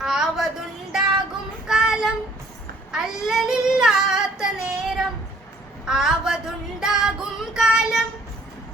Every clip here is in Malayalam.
ആവതുണ്ടാകും കാലം അല്ലലില്ലാത്ത നേരം. ആവതുണ്ടാകും കാലം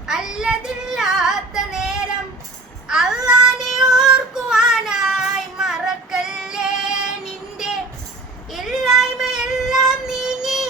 അല്ലതില്ലാത്ത നേരം. അള്ളാനെ ഓർക്കുവാനായി മറക്കല്ലേ നിന്റെ? ഇല്ലായ്മയെല്ലാം നീങ്ങി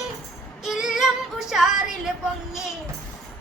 ഇല്ലം ഉഷാറിൽ പൊങ്ങി.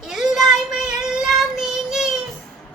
ഇല്ലായ്മയെല്ലാം നീങ്ങി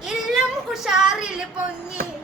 ഇല്ലം ഉഷാറിൽ പൊങ്ങി.